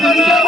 Bye-bye.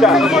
Kama.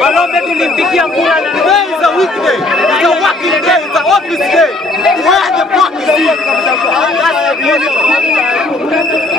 Malombe tulimpigia kula na today is a weekday. It's a working day. It's a office day. Where the fuck is he?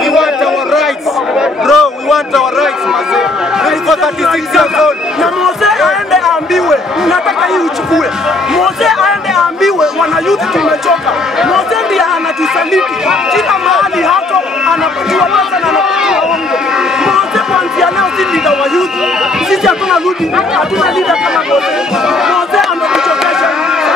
We want our rights. Bro,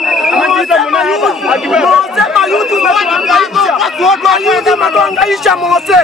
tumechoka. Mose mayuthi, Mose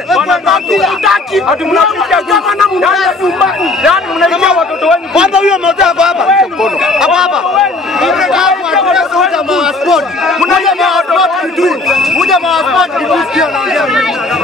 hatutaki, hatumnapiga gavana mnaenda nyumbani, yani mnaitia watoto wenu. Kwanza huyo Mose hapa hapa. Hapa hapa.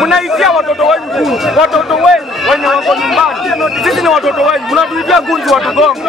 Mnaitia watoto wenu watoto wenu wenye wako nyumbani. Sisi ni watoto wenu, mnatuitia gunzi watugongo.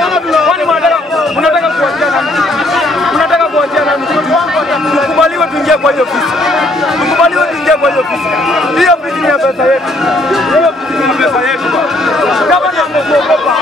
Kwani mnataka mnataka tuingie kwa hiyo ofisi, tukubaliwe tuingie kwa hiyo ofisi. Hiyo ofisi ni ya pesa yetu, hiyo ofisi ni ya pesa yetu. Kama ni amekuogopa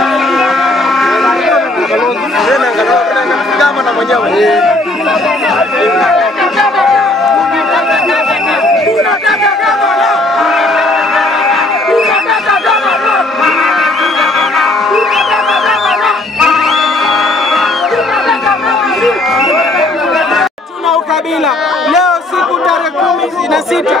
Tuna ukabila. Leo siku tarehe kumi na sita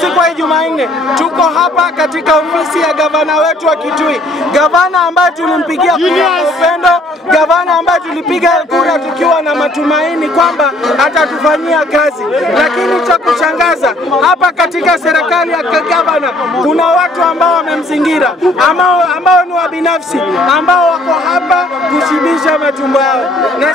siku ya Jumanne, tuko hapa katika ofisi ya gavana wetu wa Kitui, gavana ambaye tulimpigia kura kwa upendo, gavana ambaye tulipiga kura tukiwa na matumaini kwamba atatufanyia kazi, lakini cha kushangaza hapa katika serikali ya gavana kuna watu ambao wamemzingira ambao, ambao ni wabinafsi ambao wako hapa kushibisha matumbo yao, na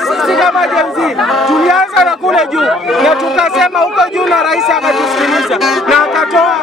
sisi kama Gen tulianza na kule juu na tukasema huko juu, na rais akatusikiliza na akatoa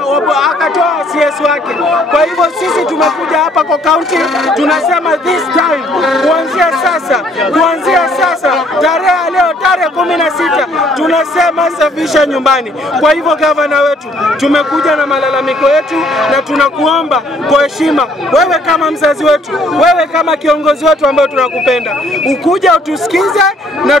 akatoa CS wake. Kwa hivyo sisi tumekuja hapa kwa kaunti, tunasema this time, kuanzia sasa, kuanzia sasa tarehe ya leo tarehe kumi na sita tunasema safisha nyumbani. Kwa hivyo gavana wetu, tumekuja na malalamiko yetu na tunakuomba kwa heshima, wewe kama mzazi wetu, wewe kama kiongozi wetu ambayo tunakupenda, ukuja utusikize na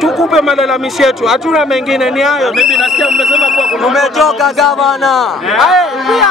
tukupe malalamishi yetu. Hatuna mengine, ni hayo. Mimi nasikia mmesema kuwa kuna Umechoka gavana. Aye, pia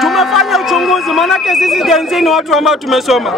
tumefanya uchunguzi, maanake sisi Gen Z ni watu ambao tumesoma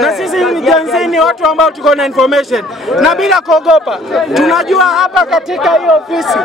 na sisi ni Gen Z ni watu ambao tuko na information, na bila kuogopa tunajua hapa katika hii ofisi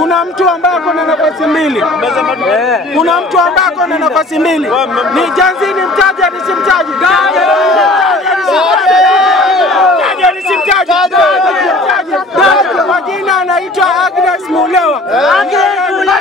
kuna mtu ambaye ako na nafasi mbili, kuna mtu ambaye ako na nafasi mbili. Ni Gen Z, ni mtaja nisimtaji? simtaji nisimtaji? Kwa jina anaitwa Agnes Mulewa. Secretary na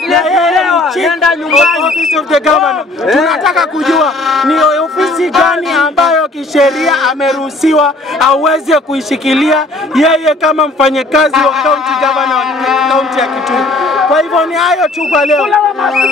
yeye nyumbani. office of the governor. Tunataka kujua ni ofisi gani ambayo kisheria ameruhusiwa aweze kuishikilia yeye kama mfanyakazi wa county governor wa county ya Kitui. Kwa hivyo ni hayo tu kwa leo.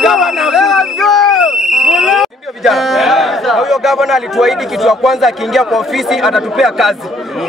Governor, Ndio vijana. Na huyo gavana alituahidi kitu ya kwanza akiingia kwa ofisi atatupea kazi.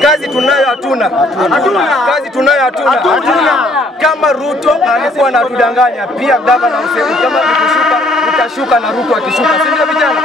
Kazi tunayo hatuna. Hatuna. Kazi tunayo hatuna. Hatuna. Kama Ruto alikuwa anatudanganya, pia gavana msema kama nikushuka utashuka na Ruto akishuka. Si ndio vijana?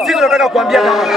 Sisi tunataka kuambia gavana.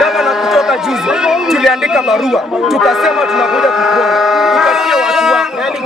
Gavana kutoka juzi tuliandika barua tukasema tunakuja kukuona.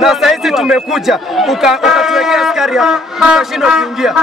Na saizi tumekuja tumekuja uka- ukatuwekea askari hapa tukashindwa kuingia.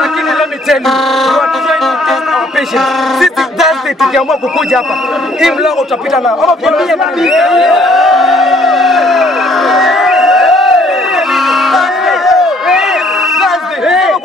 Lakini let me tell you, you are trying to test our patience. Sisi Thursday tukiamua kukuja hapa, hii mlango utapita nao. Ama tuambie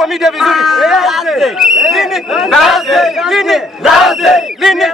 kwa media vizuri. Lini? Lini? Lini?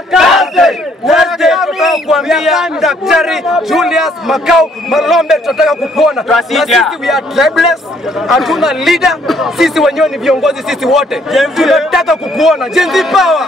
Kuambia Daktari Julius Makau Malombe tunataka kukuona. Na sisi we are tribeless, hatuna leader. Sisi wenyewe ni viongozi sisi wote. Tunataka kukuona. Jenzi power.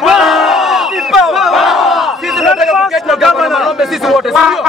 Power. Sisi tunataka kuketi na gavana Malombe sisi wote, si ndio?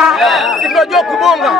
Sisi tunajua kubonga,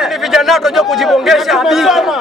sisi ni vijana, tunajua kujibongesha,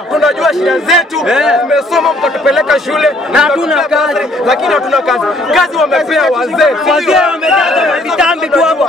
tunajua shida zetu. Tumesoma, mkatupeleka shule na hatuna kazi, lakini hatuna kazi. Kazi wamepea wazee, wazee wamejaza mavitambi tu hapa.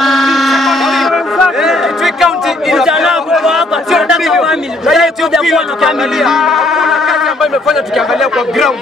Kitui County vijana wako hapa, tunataka family, tunataka kuwa na. Ambayo imefanya tukiangalia kwa ground.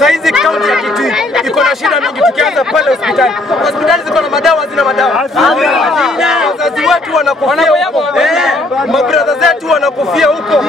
Saizi kaunti ya Kitui iko na shida mingi, tukianza pale hospitali. Hospitali ziko na madawa, hazina madawa. Wazazi wetu wanakufia huko, mabrada mabradha zetu wanakofia huko,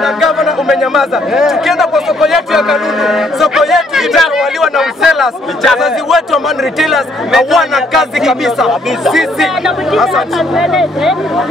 na gavana umenyamaza. Tukienda kwa soko yetu ya Kalundu, soko yetu itawaliwa na uselas. Wazazi wetu ambao ni retailers hawana kazi kabisa. Sisi asante.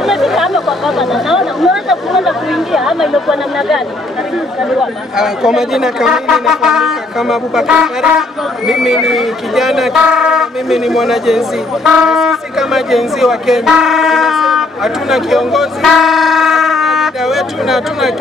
Tumefika hapa kwa gavana, naona umeweza kuweza kuingia ama imekuwa namna gani? Kwa majina kamili nafahamika kama Abubakar. Mimi ni kijana kijana, mimi ni mwana jenzi. Na Sisi kama jenzi wa Kenya hatuna kiongozi muda wetu na hatuna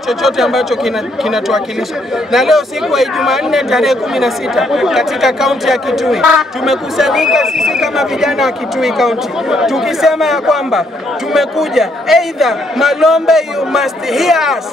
chochote ambacho kinatuwakilisha kina-. Na leo siku ya Jumanne tarehe kumi na sita katika kaunti ya Kitui tumekusanyika sisi kama vijana wa Kitui kaunti tukisema ya kwamba tumekuja either Malombe you must hear us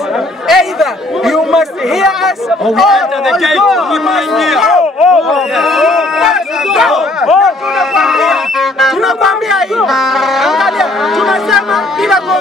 either you must hear us or Tunakwambia-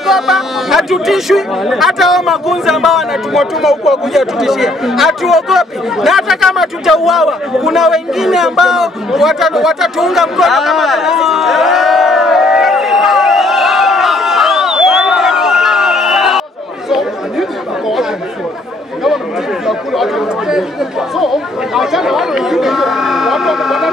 tunasema kuogopa, hatutishwi. Hata hao magunzi ambao wanatumotuma huko wakuja tutishie, hatuogopi. Na hata kama tutauawa, kuna wengine ambao wata- watatuunga mkono kama.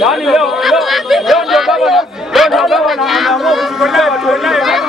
Yaani leo leo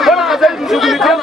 Mbona hawezi kushughulikia?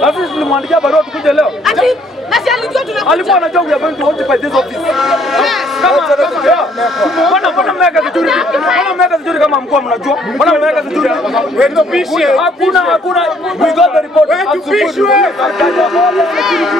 Na sisi tulimwandikia barua tukuje leo. Alikuwa anajua we are going to occupy this office. Kama kama. Mbona mbona mmeweka vizuri? Mbona mmeweka vizuri kama mkuu mnajua? Mbona mmeweka vizuri? Hakuna hakuna we got the report. Asubuhi.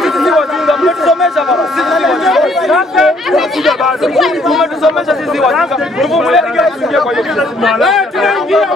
Sisi si wajinga, mmetusomesha baba. Sisi si wajinga. Tunakuja bado. Mmetusomesha sisi wajinga. Tuvumilie gari tuingie kwa hiyo. Eh, tunaingia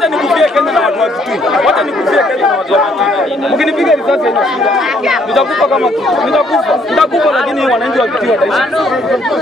Wacha nikufie Kenya na watu wa Kitui. Wacha nikufie Kenya na watu wa Kitui. Mkinipiga risasi haina shida. Nitakufa kama nitakufa. Nitakufa lakini wananchi wa Kitui wataishi.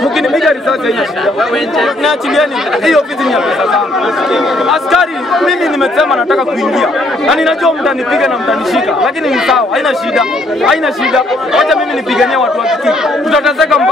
Mkinipiga risasi haina shida. Naachilieni. Hii ofisi ni ya pesa zangu. Askari mimi nimesema nataka kuingia. Na ninajua mtanipiga na mtanishika. Lakini ni sawa. Haina shida. Haina shida. Wacha mimi nipiganie watu wa Kitui.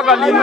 Mpaka lini?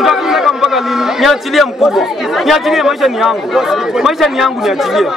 Utateseka mpaka lini? Niachilie mkubwa. Niachilie maisha ni yangu. Maisha ni yangu niachilie.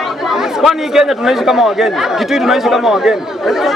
Kwani Kenya tunaishi kama wageni? Kitui tunaishi kama wageni?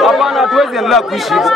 Hapana, hatuwezi endelea kuishi hivyo.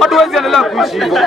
Hatuwezi endelea kuishi hivyo.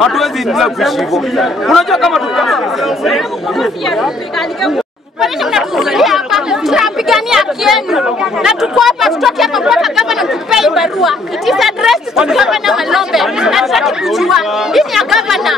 Hatuwezi endelea kuishi hivyo. Unajua kama tukama Tunapigania haki yenu. Na tuko hapa, tutoke hapa mpaka gavana tupei barua. It is addressed to Governor Malombe na tutaki kujua. Hii ni ya gavana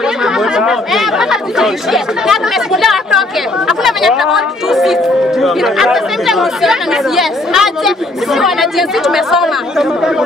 eh, mpaka tuishie na tumesimulia watoke. Hakuna venye tutakuwa tu sisi at the same time usiona ni yes aje. Sisi wanajensi tumesoma,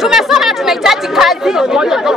tumesoma na tunahitaji kazi.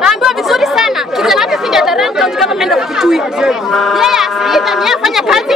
Naambiwa vizuri sana kijana wake Sindi atarani county government of Kitui, yeye asiidha ni afanye kazi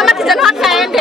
ama kijana wake aende,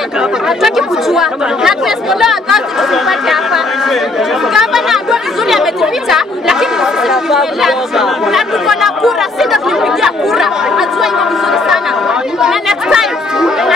hataki kujua. Na tumesimuliwa wazazi tusipate hapa. Gavana ambiwa vizuri amejificha, lakini sisi tulimwelea na tuko na kura, si ndio tulimpigia kura, ajua hivyo vizuri sana, na next time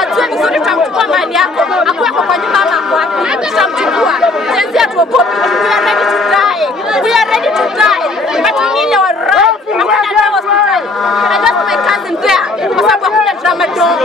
ajue vizuri tutamchukua mali yako, akuwako kwa nyumba ama ako wapi, tutamchukua. Jenzi hatuogopi, we are ready to die, we are ready to die, but we need our right. Hakuna dawa hospitali. I lost my cousin there kwa sababu hakuna tramadol,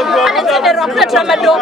General hakuna tramadol.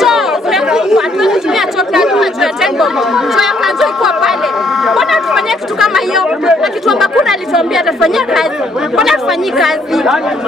Choo zimefungwa, hatuwezi tumia choo, tunatuma tunatengo. choo ya Kanzo ikuwa pale. Mbona tufanyie kitu kama hiyo? Akituamba kuna alituambia atafanyia kazi, mbona tufanyii kazi?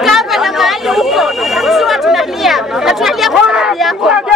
Gavana mahali huko, sisi tunalia na tunalia kwa sababu yako.